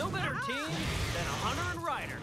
no better team than a hunter and rider.